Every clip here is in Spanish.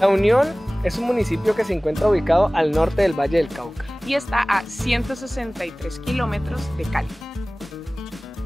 La Unión es un municipio que se encuentra ubicado al norte del Valle del Cauca. Y está a 163 kilómetros de Cali.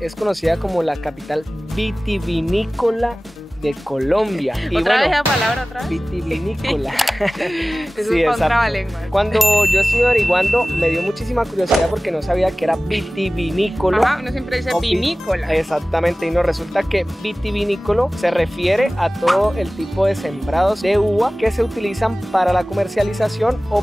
Es conocida como la capital vitivinícola de Colombia. Y ¿Otra vez la palabra otra vez? Vitivinícola. es sí, un lengua. Cuando yo estuve averiguando, me dio muchísima curiosidad porque no sabía que era vitivinícola. Ajá, uno siempre dice vinícola. Exactamente, y nos resulta que vitivinícolo se refiere a todo el tipo de sembrados de uva que se utilizan para la comercialización o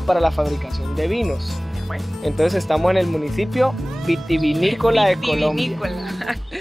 para la fabricación de vinos. Entonces estamos en el municipio vitivinícola de Colombia.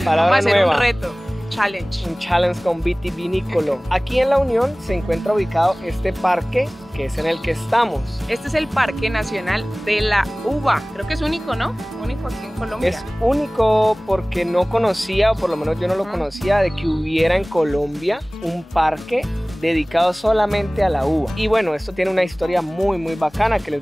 Palabra Vamos a hacer un reto challenge. Un challenge con vitivinícola. Aquí en La Unión se encuentra ubicado este parque que es en el que estamos. Este es el Parque Nacional de la Uva. Creo que es único, ¿no? Único aquí en Colombia. Es único porque no conocía, o por lo menos yo no lo conocía, de que hubiera en Colombia un parque dedicado solamente a la uva. Y bueno, esto tiene una historia muy, muy bacana que les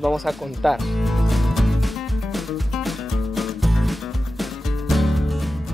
vamos a contar.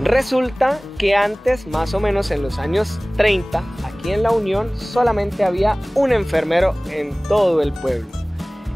Resulta que antes, más o menos en los años 30, aquí en la Unión solamente había un enfermero en todo el pueblo.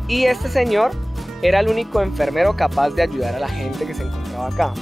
Y este señor era el único enfermero capaz de ayudar a la gente que se encontraba acá.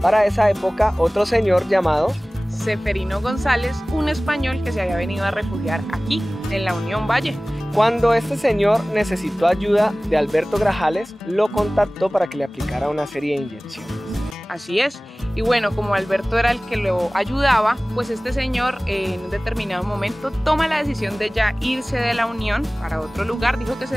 Para esa época, otro señor llamado Seferino González, un español que se había venido a refugiar aquí, en la Unión Valle. Cuando este señor necesitó ayuda de Alberto Grajales, lo contactó para que le aplicara una serie de inyecciones. Así es. Y bueno, como Alberto era el que lo ayudaba, pues este señor en un determinado momento toma la decisión de ya irse de la Unión para otro lugar. Dijo que se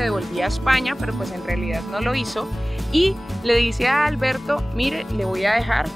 devolvía a España, pero pues en realidad no lo hizo. Y le dice a Alberto, mire, le voy a dejar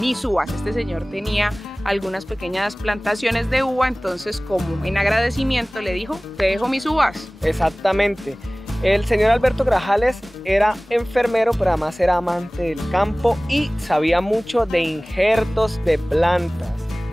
mis uvas. Este señor tenía algunas pequeñas plantaciones de uva, entonces como en agradecimiento le dijo, te dejo mis uvas. Exactamente. El señor Alberto Grajales era enfermero, pero además era amante del campo y sabía mucho de injertos de plantas.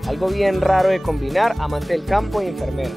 Algo bien raro de combinar, amante del campo y enfermero.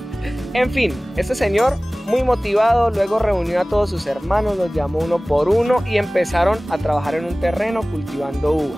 En fin, este señor, muy motivado, luego reunió a todos sus hermanos, los llamó uno por uno y empezaron a trabajar en un terreno cultivando uva.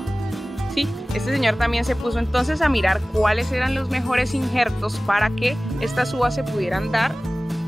Sí, este señor también se puso entonces a mirar cuáles eran los mejores injertos para que estas uvas se pudieran dar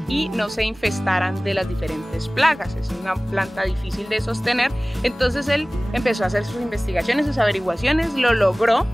y no se infestaran de las diferentes plagas. Es una planta difícil de sostener. Entonces él empezó a hacer sus investigaciones, sus averiguaciones, lo logró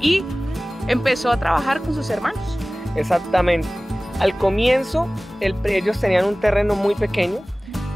y empezó a trabajar con sus hermanos. Exactamente. Al comienzo ellos tenían un terreno muy pequeño,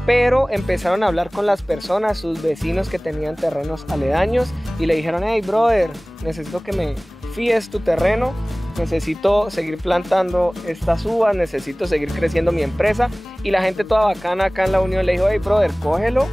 pero empezaron a hablar con las personas, sus vecinos que tenían terrenos aledaños y le dijeron, hey brother, necesito que me fíes tu terreno necesito seguir plantando estas uvas, necesito seguir creciendo mi empresa. Y la gente toda bacana acá en la Unión le dijo, hey brother, cógelo,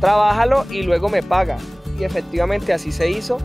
trabájalo y luego me paga. Y efectivamente así se hizo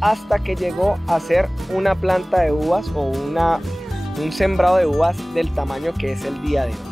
hasta que llegó a ser una planta de uvas o una, un sembrado de uvas del tamaño que es el día de hoy.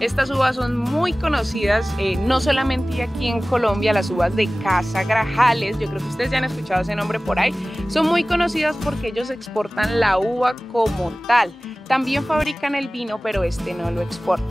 Estas uvas son muy conocidas, eh, no solamente aquí en Colombia, las uvas de Casa Grajales, yo creo que ustedes ya han escuchado ese nombre por ahí, son muy conocidas porque ellos exportan la uva como tal. También fabrican el vino, pero este no lo exportan.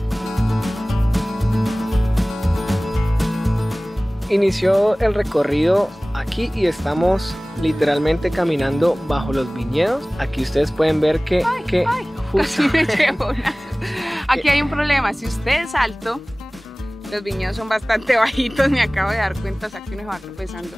Inició el recorrido aquí y estamos literalmente caminando bajo los viñedos. Aquí ustedes pueden ver que, que justo... me llevo una Aquí hay un problema, si usted es alto, los viñedos son bastante bajitos, me acabo de dar cuenta, o sea que uno va tropezando.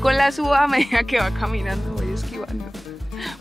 Con la suba a medida que va caminando voy esquivando.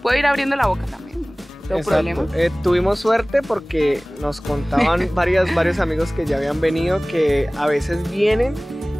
Puedo ir abriendo la boca también. No problema. Eh, tuvimos suerte porque nos contaban varias, varios amigos que ya habían venido que a veces vienen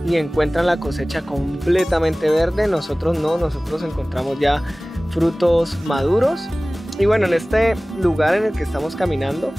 y encuentran la cosecha completamente verde. Nosotros no, nosotros encontramos ya frutos maduros. Y bueno, en este lugar en el que estamos caminando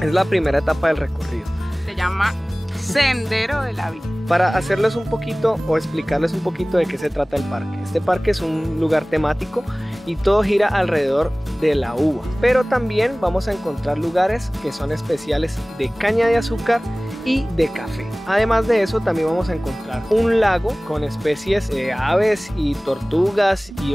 es la primera etapa del recorrido. Se llama Sendero de la Vida. Para hacerles un poquito o explicarles un poquito de qué se trata el parque. Este parque es un lugar temático y todo gira alrededor de la uva. Pero también vamos a encontrar lugares que son especiales de caña de azúcar y de café. Además de eso también vamos a encontrar un lago con especies de aves y tortugas y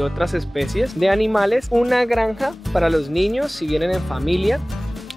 otras especies de animales, una granja para los niños si vienen en familia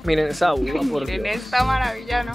Miren esa uva, por Miren esta maravilla, ¿no?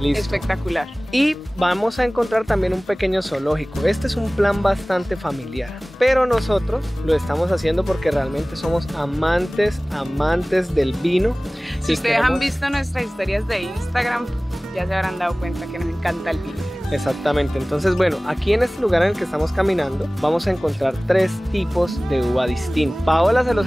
Listo. Espectacular. Y vamos a encontrar también un pequeño zoológico. Este es un plan bastante familiar, pero nosotros lo estamos haciendo porque realmente somos amantes, amantes del vino. Si ustedes han visto nuestras historias de Instagram, ya se habrán dado cuenta que nos encanta el vino. Exactamente, entonces bueno, aquí en este lugar en el que estamos caminando vamos a encontrar tres tipos de uva distintos. Paola se los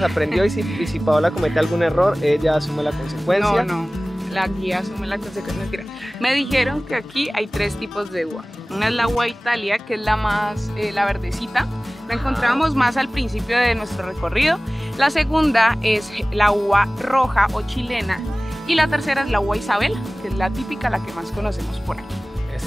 aprendió y si, y si Paola comete algún error, ella asume la consecuencia. No, no. La guía asume la consecuencia. Me dijeron que aquí hay tres tipos de uva. Una es la uva Italia, que es la más, eh, la verdecita. La encontramos más al principio de nuestro recorrido. La segunda es la uva roja o chilena. Y la tercera es la uva Isabel, que es la típica, la que más conocemos por aquí.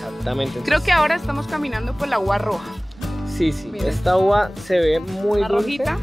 Exactamente. Creo que ahora estamos caminando por la uva roja. Sí, sí, esta uva se ve muy La dulce. rojita.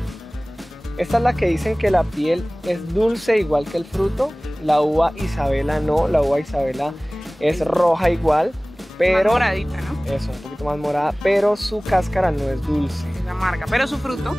Esta es la que dicen que la piel es dulce igual que el fruto. La uva Isabela no, la uva Isabela es roja igual, Más pero moradita, ¿no? es un poquito más morada, pero su cáscara no es dulce, Es amarga. Pero su fruto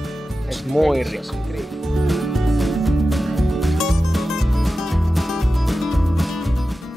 es muy rico. increíble.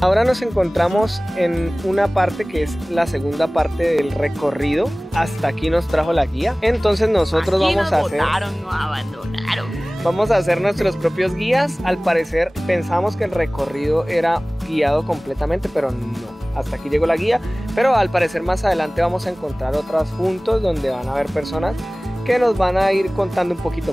Ahora nos encontramos en una parte que es la segunda parte del recorrido. Hasta aquí nos trajo la guía. Entonces nosotros Aquí vamos nos a hacer botaron, no abandonaron. Vamos a hacer nuestros propios guías. Al parecer pensamos que el recorrido era guiado completamente, pero no. Hasta aquí llegó la guía. Pero al parecer más adelante vamos a encontrar otros puntos donde van a haber personas que nos van a ir contando un poquito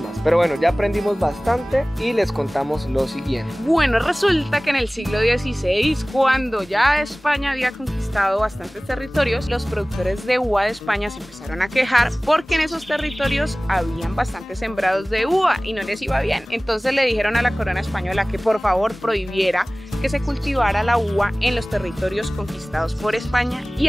más. Pero bueno, ya aprendimos bastante y les contamos lo siguiente. Bueno, resulta que en el siglo XVI, cuando ya España había conquistado bastantes territorios, los productores de uva de España se empezaron a quejar porque en esos territorios habían bastantes sembrados de uva y no les iba bien. Entonces le dijeron a la corona española que por favor prohibiera que se cultivara la uva en los territorios conquistados por España y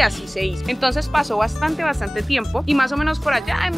así se hizo. Entonces pasó bastante, bastante tiempo y más o menos por allá en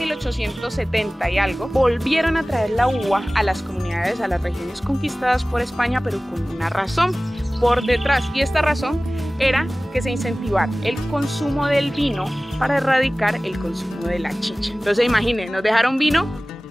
1870 y algo volvieron a traer la uva a las comunidades, a las regiones conquistadas por España, pero con una razón por detrás y esta razón era que se incentivara el consumo del vino para erradicar el consumo de la chicha. Entonces imaginen, nos dejaron vino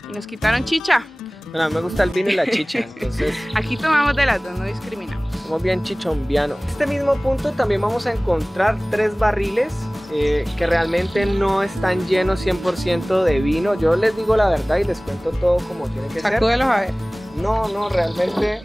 y nos quitaron chicha. Bueno, a mí me gusta el vino y la chicha, entonces Aquí tomamos de las dos, no discriminamos. somos bien chichombiano. En este mismo punto también vamos a encontrar tres barriles eh, que realmente no están llenos 100% de vino. Yo les digo la verdad y les cuento todo como tiene que ser. Sacúdelos a ver. No, no, realmente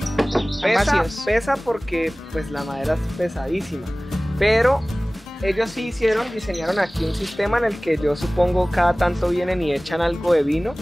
pesa, pesa porque pues la madera es pesadísima. Pero ellos sí hicieron, diseñaron aquí un sistema en el que yo supongo cada tanto vienen y echan algo de vino,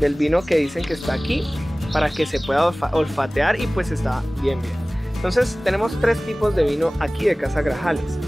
del vino que dicen que está aquí, para que se pueda olfa- olfatear y pues está bien bien. Entonces tenemos tres tipos de vino aquí de Casa Grajales.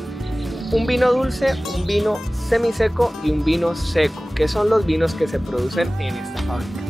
Un vino dulce, un vino semiseco y un vino seco, que son los vinos que se producen en esta fábrica.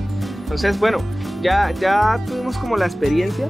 Entonces, bueno, ya, ya tuvimos como la experiencia.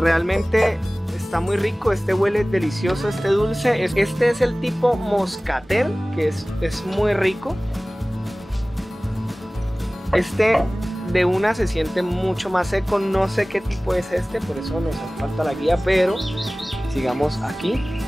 Realmente está muy rico, este huele delicioso, este dulce. Es- Este es el tipo moscatel, que es, es muy rico. Este de una se siente mucho más seco, no sé qué tipo es este, por eso nos falta la guía, pero sigamos aquí.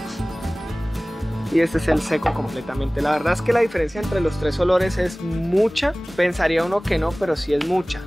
Y este es el seco completamente. La verdad es que la diferencia entre los tres olores es mucha. Pensaría uno que no, pero sí es mucha.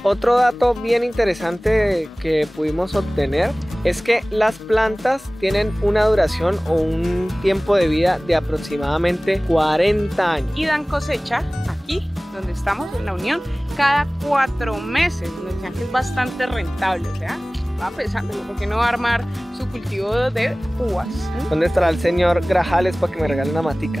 Otro dato bien interesante que pudimos obtener es que las plantas tienen una duración o un tiempo de vida de aproximadamente 40 años. Y dan cosecha aquí, donde estamos en la Unión, cada cuatro meses. Nos decían que es bastante rentable, sea, va pensándolo, porque no va a armar su cultivo de uvas? ¿Dónde estará el señor Grajales para que me regale una matica?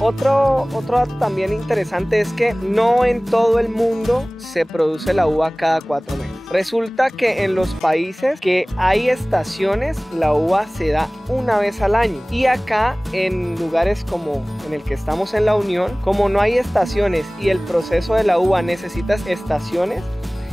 Otro, otro dato también interesante es que no en todo el mundo se produce la uva cada cuatro meses. Resulta que en los países que hay estaciones, la uva se da una vez al año. Y acá, en lugares como en el que estamos en la Unión, como no hay estaciones y el proceso de la uva necesita estaciones,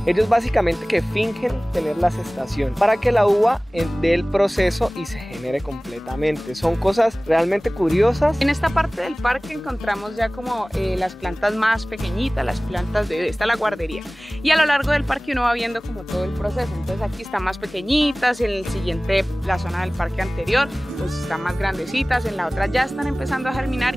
ellos básicamente que fingen tener las estaciones para que la uva dé el proceso y se genere completamente. Son cosas realmente curiosas. En esta parte del parque encontramos ya como eh, las plantas más pequeñitas, las plantas de esta la guardería. Y a lo largo del parque uno va viendo como todo el proceso. Entonces aquí están más pequeñitas, en el siguiente, la zona del parque anterior, pues están más grandecitas, en la otra ya están empezando a germinar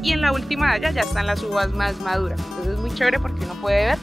y en la última de allá ya están las uvas más maduras. Entonces es muy chévere porque uno puede ver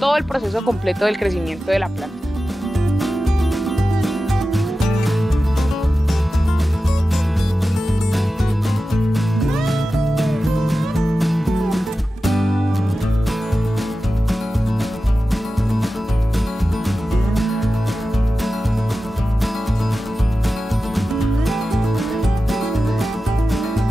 todo el proceso completo del crecimiento de la planta.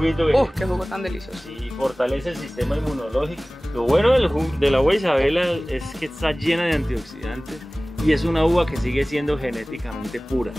Juguito que... ¡Uh, qué jugo tan delicioso! Sí, fortalece el sistema inmunológico. Lo bueno del jugo de la uva Isabela es que está llena de antioxidantes y es una uva que sigue siendo genéticamente pura.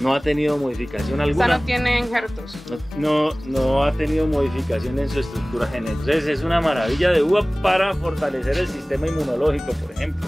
No ha tenido modificación Esta alguna. no tiene injertos. No, no, no ha tenido modificación en su estructura genética. Entonces es una maravilla de uva para fortalecer el sistema inmunológico, por ejemplo.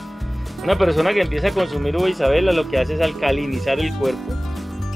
Una persona que empieza a consumir uva Isabela lo que hace es alcalinizar el cuerpo.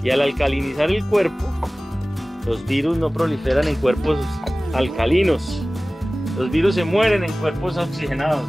Y al alcalinizar el cuerpo, los virus no proliferan en cuerpos alcalinos. Los virus se mueren en cuerpos oxigenados.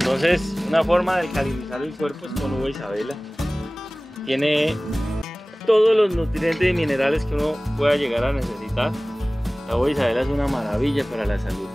Entonces, una forma de alcalinizar el cuerpo es con uva Isabela. Tiene todos los nutrientes y minerales que uno pueda llegar a necesitar. La uva Isabela es una maravilla para la salud.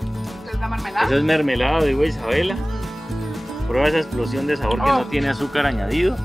¿Qué es la mermelada? Eso es mermelada de uva Isabela. Mm. Prueba esa explosión de sabor que Oh. no tiene azúcar añadido.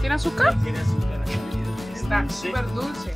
¿Tiene azúcar? No tiene azúcar añadido. Es Está súper dulce.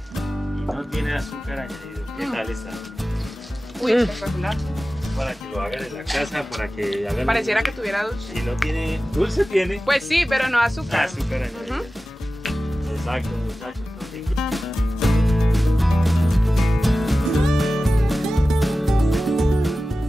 Y no tiene azúcar añadido. ¿Qué Mm. tal está? Uy, Mm. espectacular. Para que lo hagan en la casa, para que hagan... Pareciera que tuviera dulce. Si no tiene... Dulce tiene. Pues sí, pero no azúcar. Azúcar añadido. Exacto, muchachos.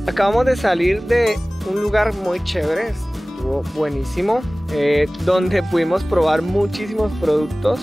Acabamos de salir de un lugar muy chévere, estuvo buenísimo, eh, donde pudimos probar muchísimos productos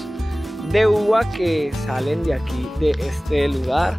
de uva que salen de aquí, de este lugar,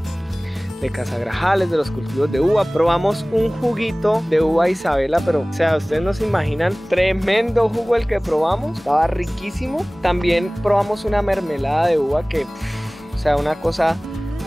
de Casagrajales, de los cultivos de uva. Probamos un juguito de uva Isabela, pero o sea, ustedes no se imaginan, tremendo jugo el que probamos, estaba riquísimo. También probamos una mermelada de uva que, pff, o sea, una cosa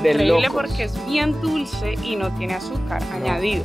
de Increíble locos. porque es bien dulce y no tiene azúcar añadido.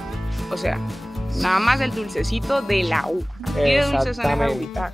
O sea, nada más el dulcecito de la uva. De dulces son.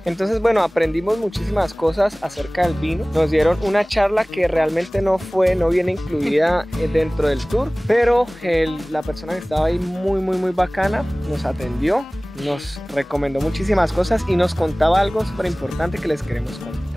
Entonces, bueno, aprendimos muchísimas cosas acerca del vino. Nos dieron una charla que realmente no fue, no viene incluida dentro del tour, pero el- la persona que estaba ahí muy, muy, muy bacana nos atendió, nos recomendó muchísimas cosas y nos contaba algo súper importante que les queremos contar.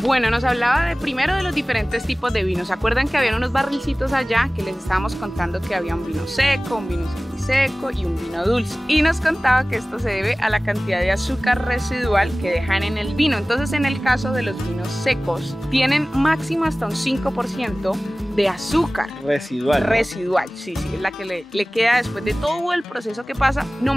Bueno, nos hablaba de primero de los diferentes tipos de vinos. ¿Se acuerdan que habían unos barrilcitos allá que les estábamos contando que había un vino seco, un vino semiseco y un vino dulce? Y nos contaba que esto se debe a la cantidad de azúcar residual que dejan en el vino. Entonces, en el caso de los vinos secos, tienen máximo hasta un 5% de azúcar Residual. residual, sí, sí, es la que le, le queda después de todo el proceso que pasa, no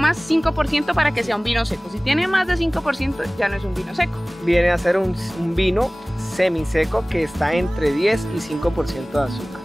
más 5% para que sea un vino seco. Si tiene más de 5%, ya no es un vino seco. Viene a ser un, un vino semiseco que está entre 10 y 5% de azúcar.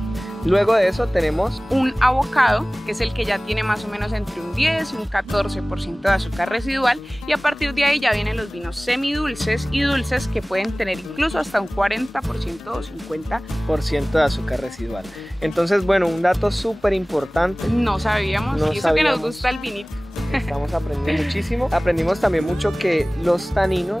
Luego de eso tenemos Un abocado, que es el que ya tiene más o menos entre un 10 y un 14% de azúcar residual, y a partir de ahí ya vienen los vinos semidulces y dulces que pueden tener incluso hasta un 40% o 50%. por ciento de azúcar residual. Entonces, bueno, un dato súper importante No sabíamos, No y eso que nos sabíamos. gusta el vinito. Estamos aprendiendo muchísimo. Aprendimos también mucho que los taninos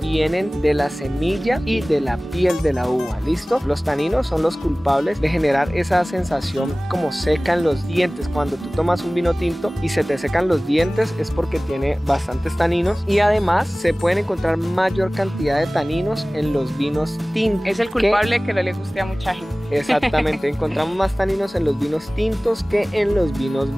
vienen de la semilla y de la piel de la uva. ¿Listo? Los taninos son los culpables de generar esa sensación como seca en los dientes. Cuando tú tomas un vino tinto y se te secan los dientes es porque tiene bastantes taninos. Y además se pueden encontrar mayor cantidad de taninos en los vinos tintos. Es el que- culpable que no le guste a mucha gente. Exactamente, encontramos más taninos en los vinos tintos que en los vinos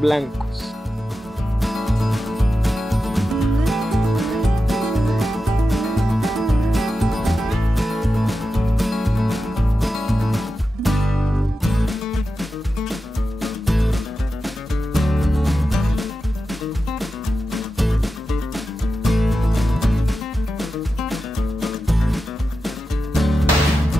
blancos.